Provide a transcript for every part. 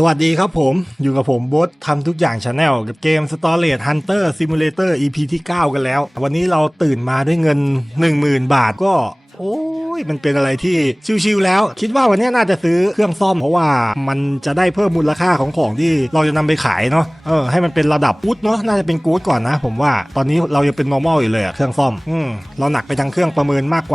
สวัสดีครับผม อยู่กับผมบททำทุกอย่างชาแนลกับเกม s t o r a g e Hunter Simulator EP ที่ 9 กันแล้ว วันนี้เราตื่นมาด้วยเงิน 10,000 บาทก็ โอ้ยมันเป็นอะไรที่ชิวๆแล้ว คิดว่าวันนี้น่าจะซื้อเครื่องซ่อมเพราะว่ามันจะได้เพิ่มมูลค่าของของที่เราจะนำไปขายเนาะเออให้มันเป็นระดับกู๊ดเนาะน่าจะเป็นกู๊ดก่อนนะ ผมว่าตอนนี้เรายังเป็น normal อยู่เลยอะเครื่องซ่อมอืมเราหนักไปทางเครื่องประเมินมากก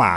ว่า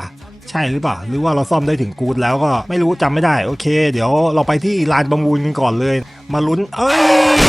ใช่หรือเปล่าหรือว่าเราซ่อมได้ถึงกูดแล้วก็ไม่รู้จำไม่ได้ โอเค เดี๋ยวเราไปที่ลานประมูลกันก่อนเลย มาลุ้น เอ้ย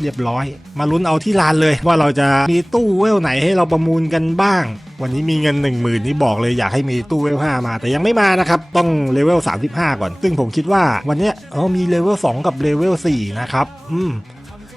เรียบร้อย มาลุ้นเอาที่ลานเลยว่าเราจะมีตู้เวลไหนให้เราประมูลกันบ้าง วันนี้มีเงิน 1 0,000นี่บอกเลยอยากให้มีตู้เวล5มา แต่ยังไม่มานะครับ ต้องเลเวล35 ก่อน ซึ่งผมคิดว่าวันนี้เออมีเลเวล2กับเลเวล4นะครับ อืม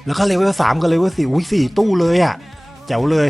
แล้วก็เลเวล3กับเลเวล4อุ้ยสี่ตู้เลยอะ่ะแจ๋วเลย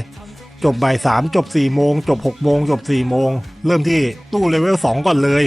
จบบ่ายสามจบ4ี่โมงจบ6กโมงจบ4ี่โมง เริ่มที่ตู้เลเวล2ก่อนเลย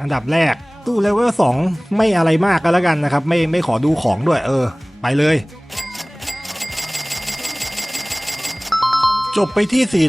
อันดับแรก ตู้เลเวล2ไม่อะไรมากก็แล้วกันนะครับ ไม่ไม่ขอดูของด้วยเออ ไปเลย จบไปที่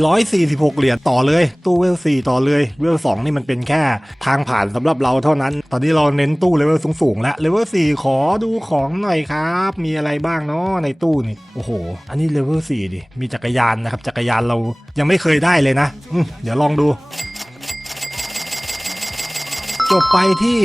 446 เหรียญต่อเลย ตู้เวล 4 ต่อเลย เวล 2 นี่มันเป็นแค่ทางผ่านสำหรับเราเท่านั้น ตอนนี้เราเน้นตู้เลเวลสูงๆแล้วเลเวล 4 ขอดูของหน่อยครับ มีอะไรบ้างเนาะในตู้นี่ โอ้โห อันนี้เลเวล 4 ดิ มีจักรยานนะครับ จักรยานเรายังไม่เคยได้เลยนะเดี๋ยวลองดูจบไปที่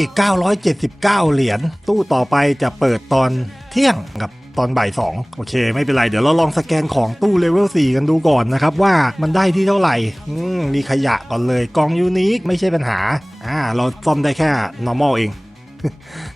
979 เหรียญ ตู้ต่อไปจะเปิดตอนเที่ยงกับ ตอนบ่าย2โอเค ไม่เป็นไร เดี๋ยวเราลองสแกนของตู้เลเวล4กันดูก่อนนะครับ ว่ามันได้ที่เท่าไหร่อืมมีขยะก่อนเลยกองยูนิคไม่ใช่ปัญหาอ่าเราซ่อมได้แค่ normal เอง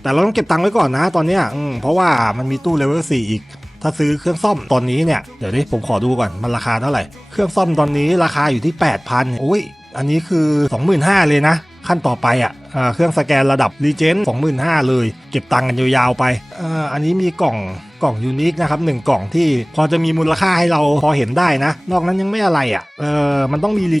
แต่เราต้องเก็บตังค์ไว้ก่อนนะตอนเนี้ยอืมเพราะว่ามันมีตู้เลเวล4อีกถ้าซื้อเครื่องซ่อมตอนนี้เนี่ยเดี๋ยวนี้ผมขอดูก่อนมันราคาเท่าไหร่ เครื่องซ่อมตอนนี้ราคาอยู่ที่ 8,000โอ้ยอันนี้คือ 25,000 เลยนะ ขั้นต่อไปอะอ่าเครื่องสแกนระดับรีเจน25,000เลย เก็บตังค์กันยาวๆไปอ,อันนี้มีกล่องกล่องยูนิคนะครับหนึ่งกล่องที่พอจะมีมูลค่าให้เราพอเห็นได้นะ นอกนั้นยังไม่อะไรอะเออมันต้องมีรี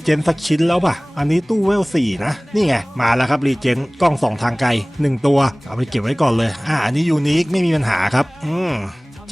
เจนสักชิ้นแล้วป่ะ อันนี้ตู้เวล4นะ นี่ไง มาแล้วครับรีเจนกล้องสองทางไกล1ตัว เอาไปเก็บไว้ก่อนเลยอ่าอันนี้ยูนิคไม่มีปัญหาครับ อืม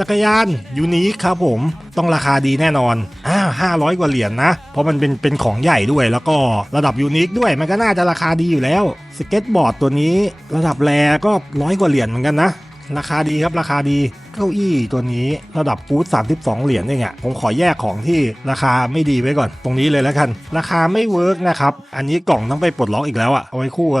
จักรยานยูนิคครับผมต้องราคาดีแน่นอนอ่าห้าร้อยกว่าเหรียญนะ เพราะมันเป็นเป็นของใหญ่ด้วย แล้วก็ระดับยูนิคด้วยมันก็น่าจะราคาดีอยู่แล้ว สเก็ตบอร์ดตัวนี้ ระดับแรก็ร้อยกว่าเหรียญเหมือนกันนะ ราคาดีครับราคาดีเก้าอี้ตัวนี้ระดับกู๊ด32 เหรียญเองอะผมขอแยกของที่ราคาไม่ดีไว้ก่อน ตรงนี้เลยแล้วกัน ราคาไม่เวิร์กนะครับ อันนี้กล่องต้องไปปลดล็อกอีกแล้วอะเอาไว้คู่กั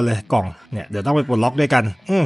นเลยกล่องเนี่ยเดี๋ยวต้องไปปลดล็อกด้วยกัน อื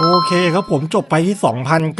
โอเคครับผมจบไปที่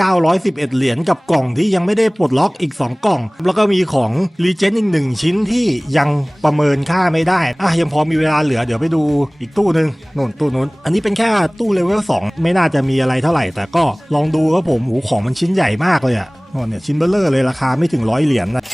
2,911 เหรียญกับกล่องที่ยังไม่ได้ปลดล็อกอีก 2 กล่อง แล้วก็มีของรีเจนอีกหนึ่งชิ้นที่ยังประเมินค่าไม่ได้ อะยังพอมีเวลาเหลือเดี๋ยวไปดูอีกตู้หนึ่งโน่นตู้นู้น อันนี้เป็นแค่ตู้เลเวล2ไม่น่าจะมีอะไรเท่าไหร่ แต่ก็ลองดูครับผมหูของมันชิ้นใหญ่มากเลยอะ่ะโน่นเนี่ยชิ้นเบลเลอร์เลยราคาไม่ถึงร้อยเหรียญนะ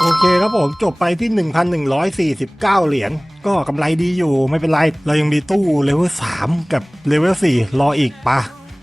โอเคครับผมจบไปที่ 1,149 เหรียญก็กำไรดีอยู่ไม่เป็นไร เรายังมีตู้เลเวล3กับเลเวล4รออีกปะ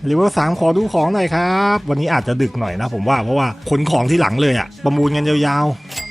เลเวล3ขอดูของหน่อยครับ วันนี้อาจจะดึกหน่อยนะผมว่าเพราะว่าขนของที่หลังเลยอะประมูลกันยาวๆ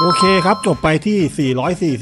โอเคครับ จบไปที่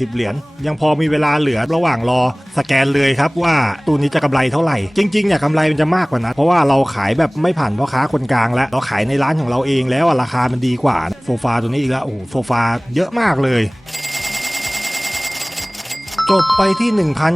440 เหรียญยังพอมีเวลาเหลือระหว่างรอสแกนเลยครับว่าตู้นี้จะกำไรเท่าไหร่ จริงๆเนี่ยกำไรมันจะมากกว่านั้นเพราะว่าเราขายแบบไม่ผ่านพ่อค้าคนกลางแล้วเราขายในร้านของเราเองแล้วราคามันดีกว่าโซฟาตัวนี้อีกแล้วโอ้โหโซฟาเยอะมากเลยจบไปที่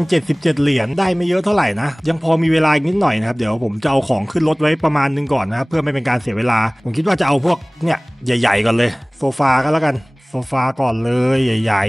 1,077 เหรียญได้ไม่เยอะเท่าไหร่นะ ยังพอมีเวลาอีกนิดหน่อยนะครับ เดี๋ยวผมจะเอาของขึ้นรถไว้ประมาณนึงก่อนนะครับ เพื่อไม่เป็นการเสียเวลา ผมคิดว่าจะเอาพวกเนี่ยใหญ่ ๆก่อนเลย โซฟาก็แล้วกัน โซฟาก่อนเลยใหญ่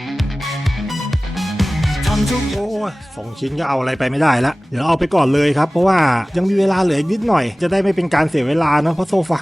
ๆทำทุกโอ้ยสองชิ้นก็เอาอะไรไปไม่ได้ละเดี๋ยวเอาไปก่อนเลยครับ เพราะว่ายังมีเวลาเหลืออีกนิดหน่อย จะได้ไม่เป็นการเสียเวลานะเพราะโซฟา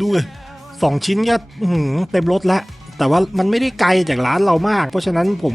ดูเลยสองชิ้นก็อื้อหือเต็มรถแล้วแต่ว่ามันไม่ได้ไกลจากร้านเรามาก เพราะฉะนั้นผม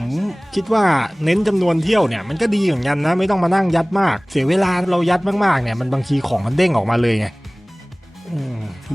คิดว่าเน้นจำนวนเที่ยวเนี่ยมันก็ดีเหมือนกันนะ ไม่ต้องมานั่งยัดมาก เสียเวลาเรายัดมากๆเนี่ยมันบางทีของมันเด้งออกมาเลยไงอืม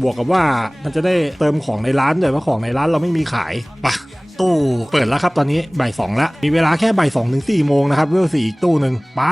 บวกกับว่ามันจะได้เติมของในร้านด้วยเพราะของในร้านเราไม่มีขายปะตู้เปิดแล้วครับตอนนี้บ่ายสองแล้วมีเวลาแค่บ่ายสองถึงสี่โมงนะครับเวลสี่อีกตู้หนึ่งไป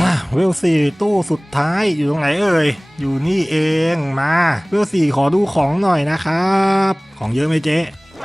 อะเวลสี่ตู้สุดท้ายอยู่ตรงไหนเอ่ย อยู่นี่เองมาเวลสี่ขอดูของหน่อยนะครับ ของเยอะไหมเจ๊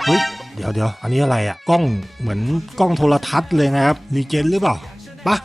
เฮ้ยเดี๋ยวเดี๋ยวอันนี้อะไรอะกล้องเหมือนกล้องโทรทัศน์เลยนะครับรีเจนหรือเปล่าปะ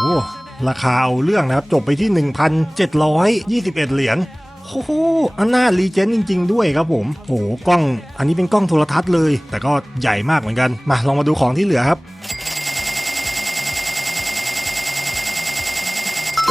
โอ้ ราคาเอาเรื่องนะครับ จบไปที่ 1,721 เหรียญโอ้โหอันน่ารีเจนจริง ๆ ด้วยครับผมโอ้โหกล้องอันนี้เป็นกล้องโทรทัศน์เลย แต่ก็ใหญ่มากเหมือนกัน มาลองมาดูของที่เหลือครับ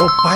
จบไป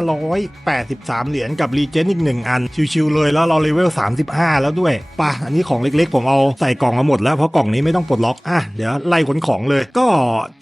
3,583 เหรียญกับรีเจนอีก 1 อัน ชิวๆเลยแล้วเราเลเวล 35 แล้วด้วยป่ะ อันนี้ของเล็กๆ ผมเอาใส่กล่องมาหมดแล้ว เพราะกล่องนี้ไม่ต้องปลดล็อก อะ เดี๋ยวไล่ขนของเลย ก็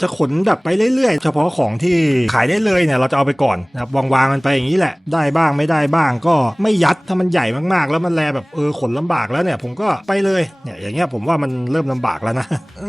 จะขนแบบไปเรื่อยๆ เฉพาะของที่ขายได้เลยเนี่ย เราจะเอาไปก่อนนะครับวางๆมันไปอย่างนี้แหละ ได้บ้างไม่ได้บ้างก็ไม่ยัดถ้ามันใหญ่มากๆ แล้วมันแลแบบเออขนลำบากแล้วเนี่ย ผมก็ไปเลยเนี่ยอย่างเงี้ยผมว่ามันเริ่มลำบากแล้วนะเอ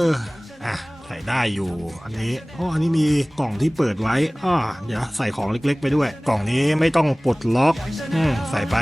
ออะ ได้อยู่ อันนี้อ๋ออันนี้มีกล่องที่เปิดไว้อ่าเดี๋ยวใส่ของเล็ก ๆ ไปด้วย กล่องนี้ไม่ต้องปลดล็อกอืมใส่ไป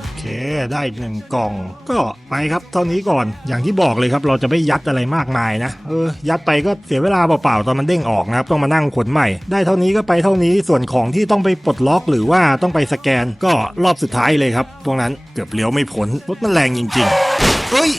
โอเคได้หนึ่งกล่องก็ไปครับเท่านี้ก่อนอย่างที่บอกเลยครับ เราจะไม่ยัดอะไรมากมายนะเออยัดไปก็เสียเวลาเปล่าๆตอนมันเด้งออกนะครับต้องมานั่งขนใหม่ ได้เท่านี้ก็ไปเท่านี้ส่วนของที่ต้องไปปลดล็อกหรือว่าต้องไปสแกนก็รอบสุดท้ายเลยครับพวกนั้นเกือบเลี้ยวไม่พ้นรถมันแรงจริงๆเฮ้ย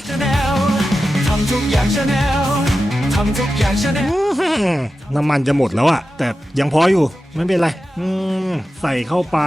น้ำมันจะหมดแล้วอะแต่ยังพออยู่ไม่เป็นไรใส่เข้าไป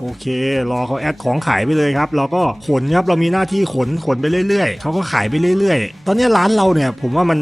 โอเค รอเขาแอดของขายไปเลยครับ เราก็ขนครับเรามีหน้าที่ขนขนไปเรื่อยๆเขาก็ขายไปเรื่อยๆ ตอนนี้ร้านเราเนี่ย ผมว่ามัน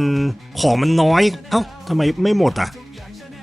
ของมันน้อยเอ้าทำไมไม่หมดอะ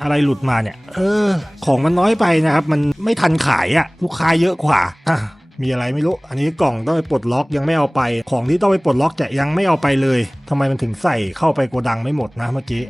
อะไรหลุดมาเนี่ย เออ ของมันน้อยไปนะครับ มันไม่ทันขายอะลูกค้าเยอะกว่าอะมีอะไรไม่รู้ อันนี้กล่องต้องไปปลดล็อกยังไม่เอาไป ของที่ต้องไปปลดล็อกจะยังไม่เอาไปเลยทำไมมันถึงใส่เข้าไปโกดังไม่หมดนะเมื่อกี้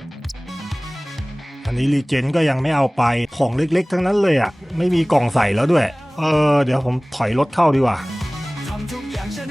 อันนี้รีเจนก็ยังไม่เอาไปของเล็กๆ ทั้งนั้นเลยอะ ไม่มีกล่องใส่แล้วด้วย เออ เดี๋ยวผมถอยรถเข้าดีกว่า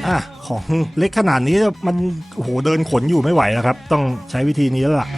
อะของเล็กขนาดนี้มันโอ้โหเดินขนอยู่ไม่ไหวแล้วครับ ต้องใช้วิธีนี้แล้วล่ะ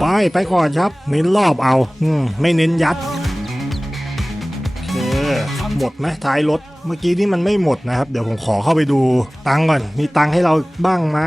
ไปไปก่อนครับ เน้นรอบเอา อืมไม่เน้นยัด หมดไหมท้ายรถ เมื่อกี้นี่มันไม่หมดนะครับ เดี๋ยวผมขอเข้าไปดูตังก่อน มีตังให้เราบ้างไหม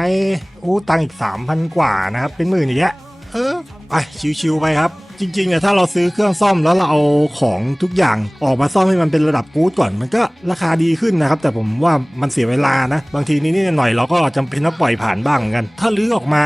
โอ้ตังอีก 3,000 กว่านะครับ เป็นหมื่นอีกแล้วเออไปชิวๆไปครับ จริงๆเนี่ยถ้าเราซื้อเครื่องซ่อมแล้วเราเอาของทุกอย่างออกมาซ่อมให้มันเป็นระดับกู๊ดก่อน มันก็ราคาดีขึ้นนะครับ แต่ผมว่ามันเสียเวลานะ บางทีนิดๆหน่อยเราก็จำเป็นต้องปล่อยผ่านบ้างกัน ถ้าลื้อออกมา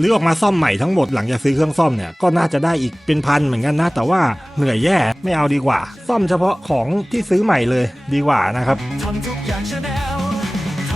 หรือออกมาซ่อมใหม่ทั้งหมดหลังจากซื้อเครื่องซ่อมเนี่ยก็น่าจะได้อีกเป็นพันเหมือนกันนะ แต่ว่าเหนื่อยแย่ไม่เอาดีกว่า ซ่อมเฉพาะของที่ซื้อใหม่เลยดีกว่านะครับ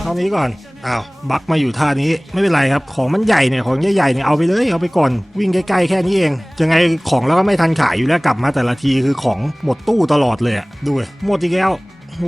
เท่านี้ก่อนอ้าวบักมาอยู่ท่านี้ไม่เป็นไรครับ ของมันใหญ่เนี่ยของใหญ่ๆเนี่ยเอาไปเลยเอาไปก่อนวิ่งใกล้ๆแค่นี้เองยังไงของแล้วก็ไม่ทันขายอยู่แล้วกลับมาแต่ละทีคือของหมดตู้ตลอดเลยอะดูหมดอีกแล้วโอ้ห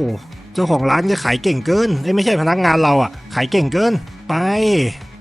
เจ้าของร้านจะขายเก่งเกินเอ้ไม่ใช่พนักงานเราอะขายเก่งเกินไป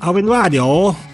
เอาเป็นว่าเดี๋ยว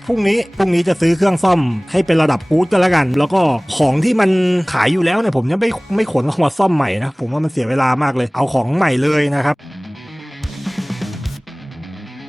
พรุ่งนี้พรุ่งนี้จะซื้อเครื่องซ่อมให้เป็นระดับกู๊ดก็แล้วกัน แล้วก็ของที่มันขายอยู่แล้วเนี่ยผมยังไม่ไม่ขนออกมาซ่อมใหม่นะผมว่ามันเสียเวลามากเลย เอาของใหม่เลยนะครับ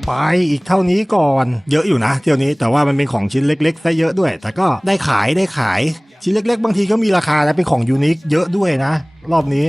ไปอีกเท่านี้ก่อนเยอะอยู่นะ เที่ยวนี้แต่ว่ามันเป็นของชิ้นเล็กๆซะเยอะด้วย แต่ก็ได้ขายได้ขายชิ้นเล็ก ๆ บางทีก็มีราคานะเป็นของยูนิคเยอะด้วยนะ รอบนี้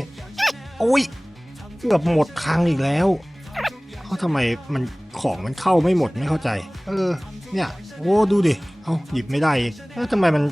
โอ้ยเกือบหมดคลังอีกแล้ว เอ้าทำไมมันของมันเข้าไม่หมดไม่เข้าใจ เออ เนี่ยโอ้ดูดิ เอ้าหยิบไม่ได้อีกเอ้าทำไมมัน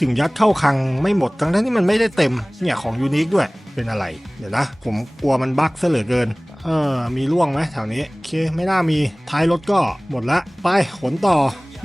ถึงยัดเข้าคลังไม่หมดทั้งที่มันไม่ได้เต็ม เนี่ยของยูนิคด้วย เป็นอะไร เดี๋ยวนะ ผมกลัวมันบั๊กซะเหลือเกิน เออ มีร่วงไหมแถวนี้ โอเค ไม่น่ามี ท้ายรถก็หมดละ ไป ขนต่อ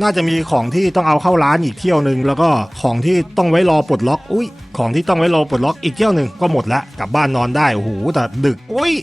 น่าจะมีของที่ต้องเอาเข้าร้านอีกเที่ยวหนึ่งแล้วก็ของที่ต้องไว้รอปลดล็อก อุ้ย ของที่ต้องไว้รอปลดล็อกอีกเที่ยวหนึ่งก็หมดละ กลับบ้านนอนได้ โอ้โห แต่ดึก อุ้ย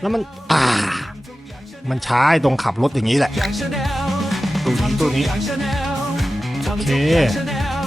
แล้วมัน อ่า มันช้าไอ้ตรงขับรถอย่างนี้แหละอย่างชาแนลตัวนี้ตัวนี้อย่างชาแนลโอเคชาแนล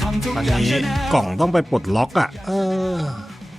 ทำทุกอันอย่างนี้ชาแนลกล่องต้องไปปลดล็อกอะ่ะ เออ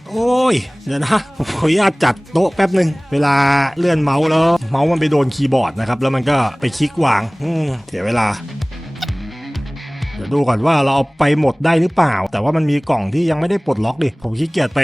โอ้ย เดี๋ยวนะผมขออนุญาตจัดโต๊ะแป๊บหนึ่งเวลาเลื่อนเมาส์แล้ว เมาส์มันไปโดนคีย์บอร์ดนะครับ แล้วมันก็ไปคลิกวาง อืมเสียเวลาเดี๋ยวดูก่อนว่าเราเอาไปหมดได้หรือเปล่า แต่ว่ามันมีกล่องที่ยังไม่ได้ปลดล็อกดิ ผมขี้เกียจไป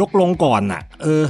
ยกลงก่อนน่ะ เออ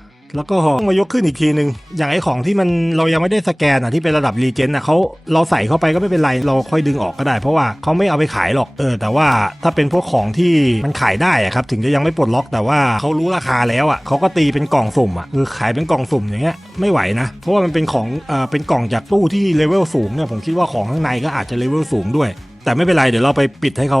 แล้วก็ต้องมายกขึ้นอีกทีหนึ่งอย่างไอ้ของที่มันเรายังไม่ได้สแกนอะที่เป็นระดับรีเจนอะเขาเราใส่เข้าไปก็ไม่เป็นไรเราค่อยดึงออกก็ได้ เพราะว่าเขาไม่เอาไปขายหรอกเออ แต่ว่าถ้าเป็นพวกของที่มันขายได้อะครับถึงจะยังไม่ปลดล็อกแต่ว่าเขารู้ราคาแล้วอะเขาก็ตีเป็นกล่องสุ่มอะคือขายเป็นกล่องสุ่มอย่างเงี้ยไม่ไหวนะ เพราะว่ามันเป็นของเอ่อเป็นกล่องจากตู้ที่เลเวลสูงเนี่ยผมคิดว่าของข้างในก็อาจจะเลเวลสูงด้วยแต่ไม่เป็นไร เดี๋ยวเราไปปิดให้เขา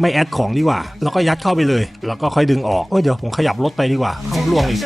ไม่แอดของดีกว่า แล้วก็ยัดเข้าไปเลย แล้วก็ค่อยดึงออกเอ้ยเดี๋ยวผมขยับรถไปดีกว่าเอาล่วงอีก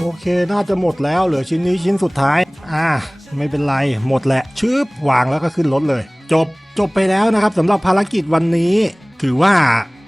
โอเคน่าจะหมดแล้วเหลือชิ้นนี้ชิ้นสุดท้าย อ่า ไม่เป็นไรหมดแหละชืบวางแล้วก็ขึ้นรถเลย จบจบไปแล้วนะครับสำหรับภารกิจวันนี้ ถือว่า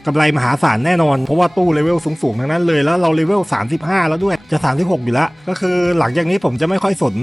กำไรมหาศาลแน่นอน เพราะว่าตู้เลเวลสูงๆทั้งนั้นเลย แล้วเราเลเวล 35 แล้วด้วย จะ 36 อยู่แล้ว ก็คือหลังจากนี้ผมจะไม่ค่อยสน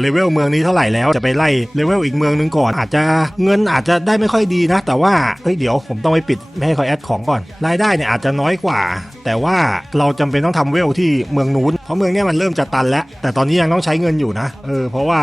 เลเวลเมืองนี้เท่าไหร่แล้ว จะไปไล่เลเวลอีกเมืองหนึงก่อน อาจจะเงินอาจจะได้ไม่ค่อยดีนะ แต่ว่า เฮ้ย เดี๋ยวผมต้องไปปิดไม่ให้เขาแอดของก่อน รายได้เนี่ยอาจจะน้อยกว่า แต่ว่าเราจำเป็นต้องทำเวลที่เมืองนู้น เพราะเมืองเนี้ยมันเริ่มจะตันแล้ว แต่ตอนนี้ยังต้องใช้เงินอยู่นะ เออ เพราะว่า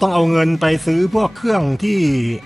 ต้องเอาเงินไปซื้อพวกเครื่องที่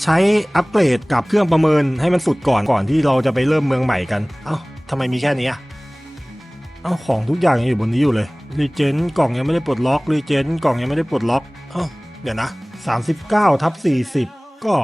ใช้อัปเกรดกับเครื่องประเมินให้มันสุดก่อนก่อนที่เราจะไปเริ่มเมืองใหม่กัน เอ้าทำไมมีแค่นี้อะเอ้าของทุกอย่างยังอยู่บนนี้อยู่เลยรีเจนกล่องยังไม่ได้ปลดล็อกรีเจนกล่องยังไม่ได้ปลดล็อกเอ้าเดี๋ยวนะ39ทับ40 ก็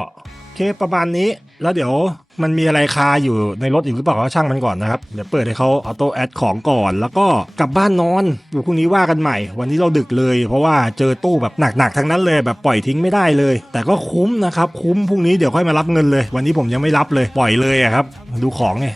เคประมาณนี้แล้วเดี๋ยว มันมีอะไรคาอยู่ในรถอีกหรือเปล่าก็ช่างมันก่อนนะครับ เดี๋ยวเปิดให้เขาออโต้แอดของก่อน แล้วก็กลับบ้านนอนเดี๋ยวพรุ่งนี้ว่ากันใหม่ วันนี้เราดึกเลย เพราะว่าเจอตู้แบบหนักๆทั้งนั้นเลยแบบปล่อยทิ้งไม่ได้เลย แต่ก็คุ้มนะครับคุ้มพรุ่งนี้เดี๋ยวค่อยมารับเงินเลย วันนี้ผมยังไม่รับเลยปล่อยเลยอะครับดูของไง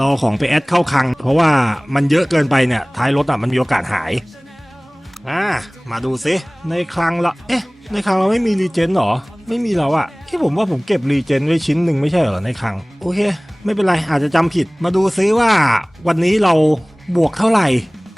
รอของไปแอดเข้าคลัง เพราะว่ามันเยอะเกินไปเนี่ยท้ายรถอะมันมีโอกาสหายอ่ามาดูซิในคลังละเอ๊ะในคลังเราไม่มีรีเจนหรอ ไม่มีแล้วอะที่ผมว่าผมเก็บรีเจนไว้ชิ้นหนึ่งไม่ใช่เหรอในคลัง โอเค ไม่เป็นไรอาจจะจำผิด มาดูซิว่าวันนี้เราบวกเท่าไหร่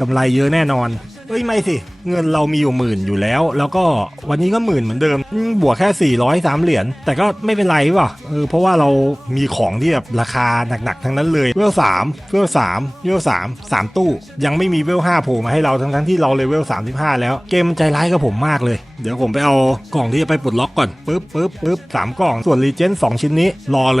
กำไรเยอะแน่นอนเอ้ยไม่สิเงินเรามีอยู่หมื่นอยู่แล้ว แล้วก็วันนี้ก็หมื่นเหมือนเดิม บวกแค่ 400 3 เหรียญ แต่ก็ไม่เป็นไรว่ะเออเพราะว่าเรามีของที่แบบราคาหนักๆ ทั้งนั้นเลยเวล3เวล3เวล3 3ตู้ ยังไม่มีเวล5โผล่มาให้เราทั้งๆที่เราเลเวล35แล้ว เกมมันใจร้ายกับผมมากเลย เดี๋ยวผมไปเอากล่องที่จะไปปลดล็อกก่อนปึ๊บปึ๊บปึ๊บสามกล่อง ส่วนรีเจน2ชิ้นนี้รอเ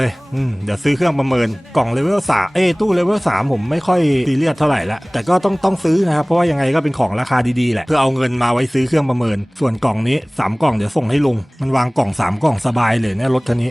ลยอืมเดี๋ยวซื้อเครื่องประเมินกล่องเลเวล3เอ้ตู้เลเวล3ผมไม่ค่อยซีเรียสเท่าไหร่ละแต่ก็ต้องต้องซื้อนะครับเพราะว่ายังไงก็เป็นของราคาดีๆแหละพื่อเอาเงินมาไว้ซื้อเครื่องประเมิน ส่วนกล่องนี้ 3 กล่องเดี๋ยวส่งให้ลุง มันวางกล่อง 3 กล่องสบายเลยเนี่ยรถคันนี้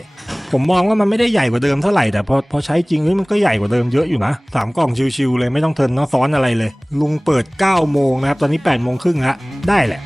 ผมมองว่ามันไม่ได้ใหญ่กว่าเดิมเท่าไหร่แต่พอพอใช้จริงเฮ้ยมันก็ใหญ่กว่าเดิมเยอะอยู่นะสามกล่องชิวๆเลยไม่ต้องเทินต้องซ้อนอะไรเลย ลุงเปิด9โมงนะครับตอนนี้8โมงครึ่งละได้แหละ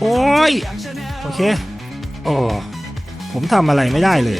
โอ้ยโอเคโอ้ผมทำอะไรไม่ได้เลย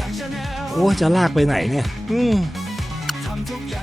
โอ้จะลากไปไหนเนี่ย อืม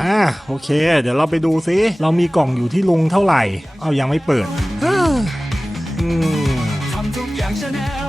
อ่าโอเค เดี๋ยวเราไปดูซิเรามีกล่องอยู่ที่ลุงเท่าไหร่ เอายังไม่เปิดอืมทำทุกอย่างชาแนล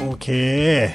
โอเค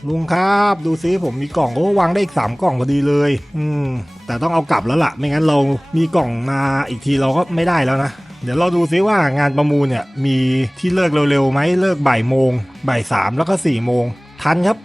ลุงครับดูซิผมมีกล่องโอ้วางได้อีก3กล่องพอดีเลย อืม แต่ต้องเอากลับแล้วล่ะ ไม่งั้นเรามีกล่องมาอีกทีเราก็ไม่ได้แล้วนะเดี๋ยวเราดูซิว่างานประมูลเนี่ยมีที่เลิกเร็วๆไหมเลิกบ่ายโมงบ่ายสามแล้วก็4ี่โมงทันครับ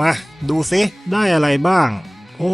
มาดูซิได้อะไรบ้าง โอ้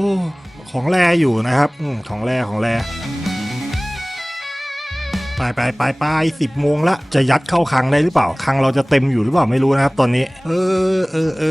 ของแรอยู่นะครับอมของแรของแรไปไปไปไปสิบโมงละจะยัดเข้าคังได้หรือเปล่าคังเราจะเต็มอยู่หรือเปล่าไม่รู้นะครับตอนนี้ เออเออเอ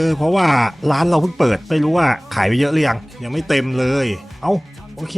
อเพราะว่าร้านเราเพิ่งเปิดไม่รู้ว่าขายไปเยอะหรือยังยังไม่เต็มเลย เอา โอเค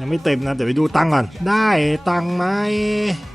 ยังไม่เต็มนะเดี๋ยวไปดูตังก่อน ได้ตังไหม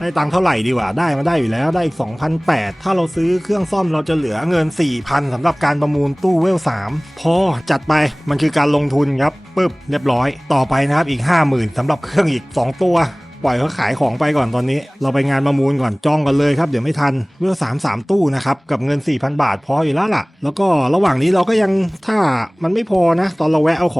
ได้ตังเท่าไหร่ดีกว่าได้มาได้อยู่แล้วได้อีก2,008ถ้าเราซื้อเครื่องซ่อมเราจะเหลือเงิน 4,000สำหรับการประมูลตู้เวล3พอจัดไปมันคือการลงทุนครับปึ๊บเรียบร้อย ต่อไปนะครับอีก 50,000สำหรับเครื่องอีก 2 ตัว ปล่อยเขาขายของไปก่อนตอนนี้ เราไปงานประมูลก่อนจองกันเลยครับ เดี๋ยวไม่ทันเรื่อสามสามตู้นะครับ กับเงิน 4,000 บาทพออยู่แล้วล่ะ แล้วก็ระหว่างนี้เราก็ยังถ้ามันไม่พอนะ ตอนเราแวะเอาข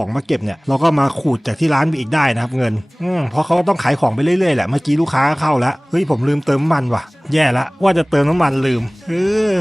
องมาเก็บเนี่ยเราก็มาขูดจากที่ร้านไปอีกได้นะครับเงินอืมเพราะเขาต้องขายของไปเรื่อยๆแหละเมื่อกี้ลูกค้าเข้าแล้วเฮ้ยผมลืมเติมน้ำมันว่ะ แย่ละว่าจะเติมน้ำมันลืมเออ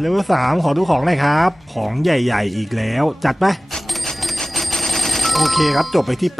เลเวลสามขอดูของหน่อยครับ ของใหญ่ ๆ อีกแล้ว จัดไป โอเคครับ จบไปที่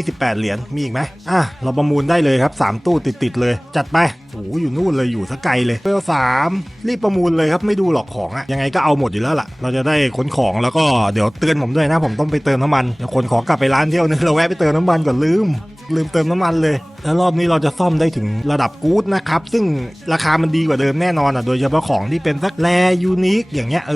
828 เหรียญมีอีกไหมอะเราประมูลได้เลยครับ 3 ตู้ติดๆเลย จัดไปโอ้อยู่นู่นเลยอยู่สไกลเลยเวลสามรีบประมูลเลยครับไม่ดูหรอกของอะยังไงก็เอาหมดอยู่แล้วล่ะ เราจะได้ขนของแล้วก็เดี๋ยวเตือนผมด้วยนะผมต้องไปเติมน้ำมันเดี๋ยวขนของกลับไปร้านเที่ยวนึงเราแวะไปเติมน้ำมันก่อนลืม ลืมเติมน้ำมันเลย แล้วรอบนี้เราจะซ่อมได้ถึงระดับกู๊ดนะครับ ซึ่งราคามันดีกว่าเดิมแน่นอนอะ โดยเฉพาะของที่เป็นสักแรยูนิคอย่างเงี้ยเอ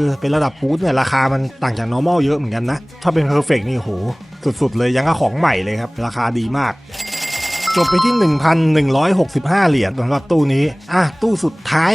อ เป็นระดับกู๊ดเนี่ยราคามันต่างจาก normal เยอะเหมือนกันนะ ถ้าเป็น perfect นี่โห สุดๆเลยยังกับของใหม่เลยครับ ราคาดีมากจบไปที่ 1,165 เหรียญสำหรับตู้นี้ อะ ตู้สุดท้าย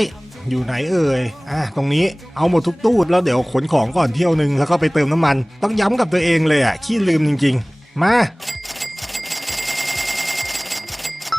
อยู่ไหนเอ่ย อะ ตรงนี้เอาหมดทุกตู้แล้วเดี๋ยวขนของก่อนเที่ยวนึง แล้วก็ไปเติมน้ำมัน ต้องย้ำกับตัวเองเลยอะขี้ลืมจริง ๆ มา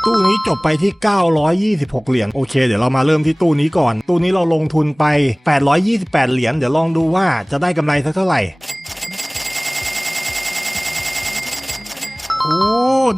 ตู้นี้จบไปที่ 926 เหรียญโอเค เดี๋ยวเรามาเริ่มที่ตู้นี้ก่อน ตู้นี้เราลงทุนไป 828 เหรียญเดี๋ยวลองดูว่าจะได้กำไรสักเท่าไหร่ โอ้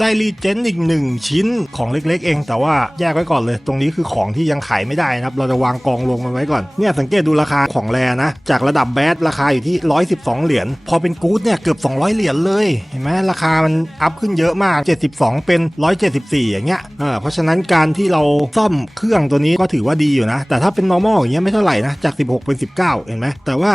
ได้รีเจนอีกหนึ่งชิ้นของเล็กๆ เอง แต่ว่าแยกไว้ก่อนเลย ตรงนี้คือของที่ยังขายไม่ได้นะครับ เราจะวางกองลงมันไว้ก่อน เนี่ยสังเกตดูราคาของแรนะ จากระดับแบดราคาอยู่ที่ 112 เหรียญ พอเป็นกู๊ดเนี่ยเกือบ 200 เหรียญเลย เห็นไหมราคามันอัพขึ้นเยอะมาก 72 เป็น 174 อย่างเงี้ยเออเพราะฉะนั้นการที่เราซ่อมเครื่องตัวนี้ก็ถือว่าดีอยู่นะ แต่ถ้าเป็น normal อย่างเงี้ยไม่เท่าไหร่นะ จาก 16 เป็น 19 เห็นไหมแต่ว่า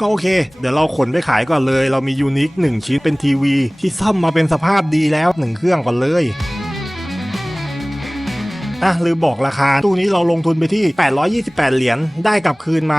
ก็โอเค เดี๋ยวเราขนไปขายก่อนเลย เรามียูนิค1ชิ้นเป็นทีวีที่ซ่อมมาเป็นสภาพดีแล้ว1เครื่องก่อนเลยอะลืมบอกราคา ตู้นี้เราลงทุนไปที่ 828 เหรียญ ได้กลับคืนมา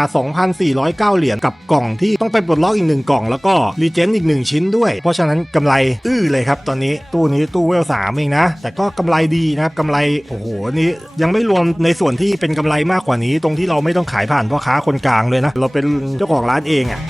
2,409 เหรียญ กับกล่องที่ต้องไปปลดล็อกอีกหนึ่งกล่อง แล้วก็รีเจนอีกหนึ่งชิ้นด้วย เพราะฉะนั้นกำไรอื้อเลยครับ ตอนนี้ตู้นี้ตู้เวลสามเองนะ แต่ก็กำไรดีนะครับกำไร โอ้โห นี้ยังไม่รวมในส่วนที่เป็นกำไรมากกว่านี้ ตรงที่เราไม่ต้องขายผ่านพ่อค้าคนกลางเลยนะ เราเป็นเจ้าของร้านเองอะ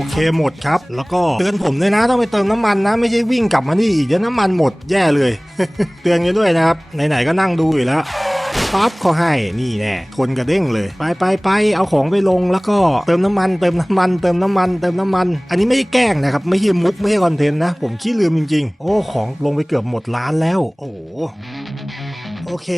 อย่างชาแนลโอเคหมดครับ แล้วก็เตือนผมด้วยนะต้องไปเติมน้ำมันนะ ไม่ใช่วิ่งกลับมานี่อีกเดี๋ยวน้ำมันหมดแย่เลย เตือนกันด้วยนะครับไหนๆก็นั่งดูอยู่แล้วปั๊บเขาให้นี่แน่ทนกระเด้งเลย ไปไปไปเอาของไปลงแล้วก็เติมน้ำมัน เติมน้ำมัน เติมน้ำมัน เติมน้ำมัน อันนี้ไม่ได้แกล้งนะครับ ไม่ใช่มุกไม่ใช่คอนเทนต์นะ ผมขี้ลืมจริงๆ โอ้ของลงไปเกือบหมดร้านแล้ว โอ้ โอเค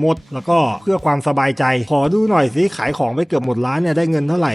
หมดแล้วก็เพื่อความสบายใจ ขอดูหน่อยสิขายของไปเกือบหมดร้านเนี่ยได้เงินเท่าไหร่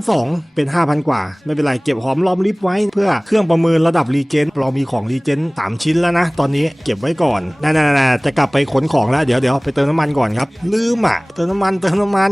3,200 เป็น 5,000 กว่า ไม่เป็นไรเก็บหอมรอมริบไว้ เพื่อเครื่องประเมินระดับรีเจนเรามีของรีเจนสามชิ้นแล้วนะ ตอนนี้เก็บไว้ก่อนน่าๆจะกลับไปขนของแล้วเดี๋ยวเดี๋ยวไปเติมน้ำมันก่อนครับ ลืมอะเติมน้ำมันเติมน้ำมัน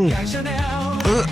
เออ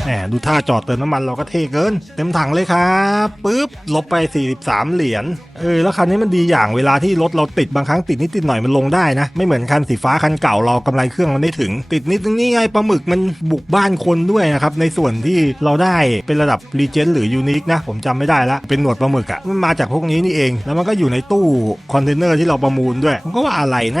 แหมดูท่าจอดเติมน้ำมันเราก็เท่เกิน เต็มถังเลยครับปึ๊บลบไป 43 เหรียญเออแล้วคันนี้มันดีอย่างเวลาที่รถเราติดบางครั้งติดนิดติดหน่อยมันลงได้นะ ไม่เหมือนคันสีฟ้าคันเก่าเรากำไรเครื่องมันไม่ถึง ติดนิดนี่ไงปลาหมึกมันบุกบ้านคนด้วยนะครับในส่วนที่เราได้เป็นระดับรีเจนหรือยูนิคนะผมจำไม่ได้ละเป็นหนวดปลาหมึกอะมันมาจากพวกนี้นี่เอง แล้วมันก็อยู่ในตู้คอนเทนเนอร์ที่เราประมูลด้วยผมก็ว่าอะไรน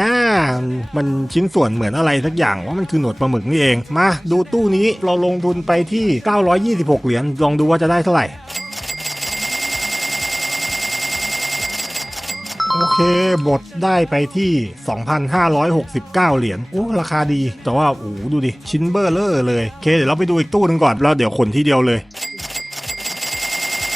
ะมันชิ้นส่วนเหมือนอะไรสักอย่างว่ามันคือหนวดปลาหมึกนี่เองมาดูตู้นี้เราลงทุนไปที่ 926 เหรียญลองดูว่าจะได้เท่าไหร่ โอเคบทได้ไปที่ 2,569 เหรียญโอ้ราคาดี แต่ว่าโอ้ดูดิ ชิ้นเบอร์เลอร์เลยโอเคเดี๋ยวเราไปดูอีกตู้หนึงก่อน แล้วเดี๋ยวขนทีเดียวเลย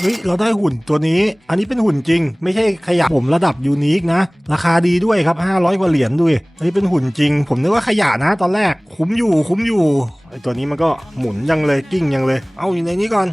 เฮ้ยเราได้หุ่นตัวนี้ อันนี้เป็นหุ่นจริง ไม่ใช่ขยะผมระดับยูนิคนะ ราคาดีด้วยครับ 500 กว่าเหรียญด้วย อันนี้เป็นหุ่นจริง ผมนึกว่าขยะนะตอนแรก คุ้มอยู่คุ้มอยู่ ไอตัวนี้มันก็หมุนยังเลยกิ้งยังเลย เอาอยู่ในนี้ก่อน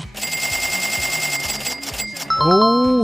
โอ้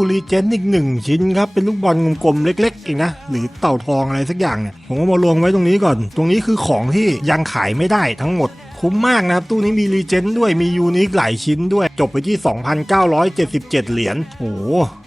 รีเจนอีกหนึ่งชิ้นครับ เป็นลูกบอลกลมๆเล็กๆเองนะ หรือเต่าทองอะไรสักอย่างเนี่ย ผมก็มาลงไว้ตรงนี้ก่อน ตรงนี้คือของที่ยังขายไม่ได้ทั้งหมดคุ้มมากนะครับ ตู้นี้มีรีเจนด้วยมียูนิคหลายชิ้นด้วย จบไปที่ 2,977 เหรียญโอ้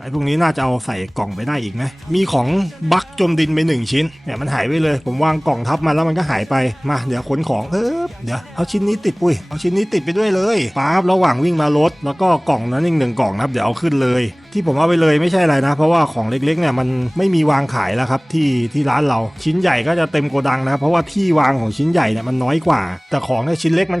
ไอ้พวกนี้น่าจะเอาใส่กล่องไปได้อีกไหมมีของบักจมดินไปหนึ่งชิ้นเนี่ยมันหายไปเลย ผมวางกล่องทับมาแล้วมันก็หายไปมาเดี๋ยวขนของเออเดี๋ยวเอาชิ้นนี้ติดปุ้ยเอาชิ้นนี้ติดไปด้วยเลยป๊าบระหว่างวิ่งมารถ แล้วก็กล่องนั้นอีกหนึ่งกล่องนะครับเดี๋ยวเอาขึ้นเลยที่ผมเอาไปเลยไม่ใช่อะไรนะ เพราะว่าของเล็กๆเนี่ยมันไม่มีวางขายแล้วครับที่ที่ร้านเราชิ้นใหญ่ก็จะเต็มโกดังนะเพราะว่าที่วางของชิ้นใหญ่เนี่ยมันน้อยกว่า แต่ของเนี่ยชิ้นเล็กมัน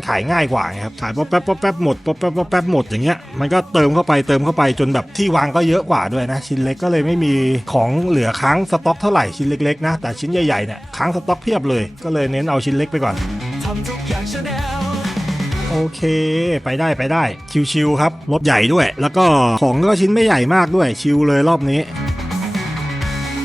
ขายง่ายกว่าครับขายป๊อปแป๊บป๊อปแป๊บหมดป๊อปแป๊บป๊อปแป๊บหมดอย่างเงี้ยมันก็เติมเข้าไปเติมเข้าไปจนแบบที่วางก็เยอะกว่าด้วยนะ ชิ้นเล็กก็เลยไม่มีของเหลือค้างสต็อกเท่าไหร่ชิ้นเล็กๆนะ แต่ชิ้นใหญ่ๆเนี่ยค้างสต็อกเพียบเลย ก็เลยเน้นเอาชิ้นเล็กไปก่อนโอเค ไปได้ไปได้ ชิวๆครับรถใหญ่ด้วย แล้วก็ของก็ชิ้นไม่ใหญ่มากด้วยชิวเลยรอบนี้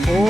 โอ้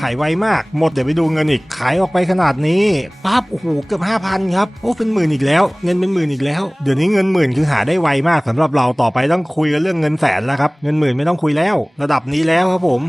ขายไวมาก หมดเดี๋ยวไปดูเงินอีก ขายออกไปขนาดนี้ปั๊บโอ้โหเกือบ5,000ครับโอ้เป็นหมื่นอีกแล้ว เงินเป็นหมื่นอีกแล้ว เดี๋ยวนี้เงินหมื่นคือหาได้ไวมากสำหรับเราต่อไปต้องคุยกันเรื่องเงินแสนแล้วครับเงินหมื่นไม่ต้องคุยแล้ว ระดับนี้แล้วครับผม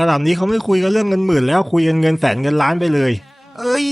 ระดับนี้เขาไม่คุยกันเรื่องเงินหมื่นแล้วคุยกันเงินแสนเงินล้านไปเลย เอ้ย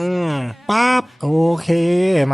อืมปั๊บโอเค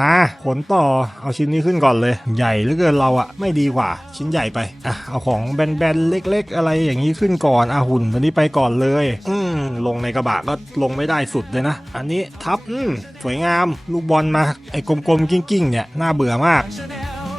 มาขนต่อเอาชิ้นนี้ขึ้นก่อนเลย ใหญ่เหลือเกินเราอะไม่ดีกว่า ชิ้นใหญ่ไปอะเอาของแบนๆเล็ก ๆ อะไรอย่างนี้ขึ้นก่อนอะหุ่นตัวนี้ไปก่อนเลย อืมลงในกระบะก็ลงไม่ได้สุดเลยนะ อันนี้ทับอืมสวยงามลูกบอลมาไอ้กลมๆกิ้งๆเนี่ยน่าเบื่อมาก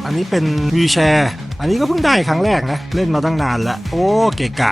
อันนี้เป็นวีแชร์ อันนี้ก็เพิ่งได้ครั้งแรกนะ เล่นมาตั้งนานแล้วโอ้เกะกะ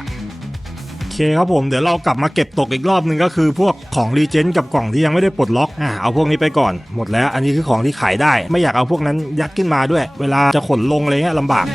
คครับผมเดี๋ยวเรากลับมาเก็บตกอีกรอบหนึงก็คือพวกของรีเจนกับกล่องที่ยังไม่ได้ปลดล็อกอ่าเอาพวกนี้ไปก่อนหมดแล้ว อันนี้คือของที่ขายได้ ไม่อยากเอาพวกนั้นยัดขึ้นมาด้วย เวลาจะขนลงอะไรเงี้ยลำบาก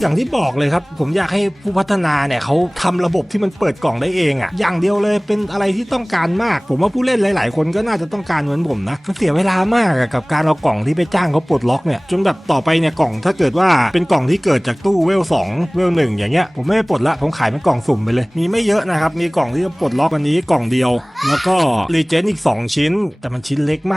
อย่างที่บอกเลยครับ ผมอยากให้ผู้พัฒนาเนี่ยเขาทำระบบที่มันเปิดกล่องได้เองอะ่ะอย่างเดียวเลยเป็นอะไรที่ต้องการมาก ผมว่าผู้เล่นหลาย ๆ คนก็น่าจะต้องการเหมือนผมนะมันเสียเวลามากอะกับการเอากล่องที่ไปจ้างเขาปลดล็อกเนี่ยจนแบบต่อไปเนี่ยกล่องถ้าเกิดว่าเป็นกล่องที่เกิดจากตู้เวลสองเวลหนึ่งอย่างเงี้ยผมไม่ปลดละผมขายเป็นกล่องสุ่มไปเลย มีไม่เยอะนะครับมีกล่องที่จะปลดล็อกอันนี้กล่องเดียว แล้วก็รีเจนอีก 2 ชิ้น แต่มันชิ้นเล็กม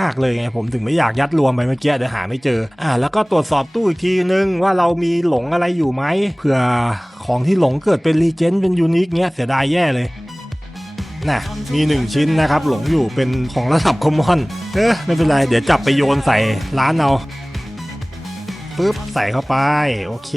ากเลยไงผมถึงไม่อยากยัดรวมไปเมื่อกี้เดี๋ยวหาไม่เจออ่าแล้วก็ตรวจสอบตู้อีกทีนึงว่าเรามีหลงอะไรอยู่ไหมเผื่อของที่หลงเกิดเป็นรีเจนเป็นยูนิคเงี้ยเสียดายแย่เลยน่ะมีหนึ่งชิ้นนะครับ หลงอยู่เป็นของระดับคอมมอนเออไม่เป็นไร เดี๋ยวจับไปโยนใส่ร้านเอาปึ๊บใส่เข้าไป โอเค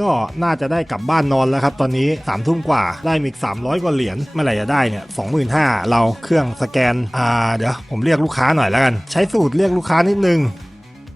ก็น่าจะได้กลับบ้านนอนแล้วครับ ตอนนี้3ามทุ่มกว่าได้มีอีก300 กว่าเหรียญเมื่อไหร่จะได้เนี่ย25,000เราเครื่องสแกน อ่า เดี๋ยว ผมเรียกลูกค้าหน่อยแล้วกัน ใช้สูตรเรียกลูกค้านิดนึง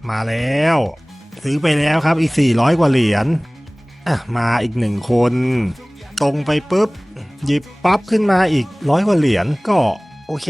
มาแล้ว ซื้อไปแล้วครับอีก400 กว่าเหรียญ อะมาอีกหนึ่งคน ตรงไปปุ๊บ หยิบปั๊บขึ้นมาอีกร้อยกว่าเหรียญก็โอเค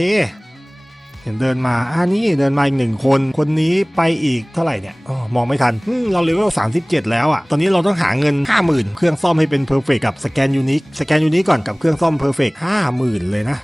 เห็นเดินมาอ่านี่เดินมาอีกหนึ่งคน คนนี้ไปอีกเท่าไหร่เนี่ยออมองไม่ทันเราเลเวล37 แล้วอะ่ะ ตอนนี้เราต้องหาเงิน 50,000 เครื่องซ่อมให้เป็นเพอร์เฟกกับสแกนยูนิคสแกนยูนิคก่อนกับเครื่องซ่อมเพอร์เฟก50,000เลยนะ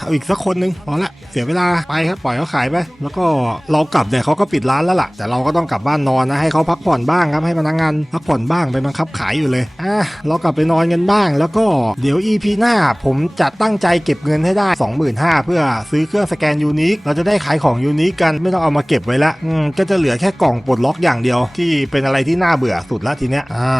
เอาอีกสักคนนึงพอละเสียเวลาไปครับปล่อยเขาขายไปแล้วก็เรากลับเนี่ยเขาก็ปิดร้านแล้วล่ะ แต่เราก็ต้องกลับบ้านนอนนะให้เขาพักผ่อนบ้างครับให้พนักงานพักผ่อนบ้างไปบังคับขายอยู่เลยอะเรากลับไปนอนกันบ้าง แล้วก็เดี๋ยว EP หน้า ผมจะตั้งใจเก็บเงินให้ได้ 25,000เพื่อซื้อเครื่องสแกนยูนิคเราจะได้ขายของยูนิคกันไม่ต้องเอามาเก็บไว้ละอืมก็จะเหลือแค่กล่องปลดล็อกอย่างเดียว ที่เป็นอะไรที่น่าเบื่อสุดละทีเนี้ยอ่า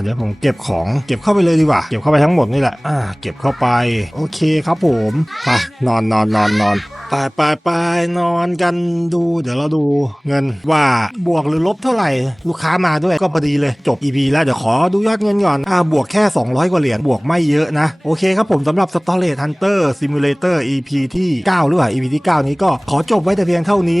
เดี๋ยวผมเก็บของเก็บเข้าไปเลยดีกว่าเก็บเข้าไปทั้งหมดนี่แหละอ่าเก็บเข้าไปโอเคครับผมไปนอนนอนนอนนอนไปไปไปนอนกันดู เดี๋ยวเราดูเงินว่าบวกหรือลบเท่าไหร่ ลูกค้ามาด้วยก็พอดีเลยจบ EP แล้วเดี๋ยวขอดูยอดเงินก่อนอ่าบวกแค่ 200 กว่าเหรียญบวกไม่เยอะนะ โอเคครับผมสำหรับ Storage Hunter Simulator EP ที่ 9 หรือเปล่า EP ที่ 9 นี้ก็ขอจบไว้แต่เพียงเท่านี้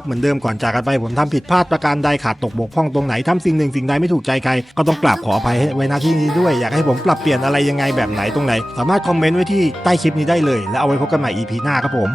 เหมือนเดิมก่อนจากกันไปผมทำผิดพลาดประการใดขาดตกบกพร่องตรงไหนทำสิ่งหนึ่งสิ่งใดไม่ถูกใจใครก็ต้องกราบขออภัยให้ไว้หน้าที่นี้ด้วยอยากให้ผมปรับเปลี่ยนอะไรยังไงแบบไหนตรงไหน สามารถคอมเมนต์ไว้ที่ใต้คลิปนี้ได้เลย แล้วเอาไว้พบกันใหม่ EP หน้าครับผม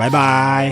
บายบาย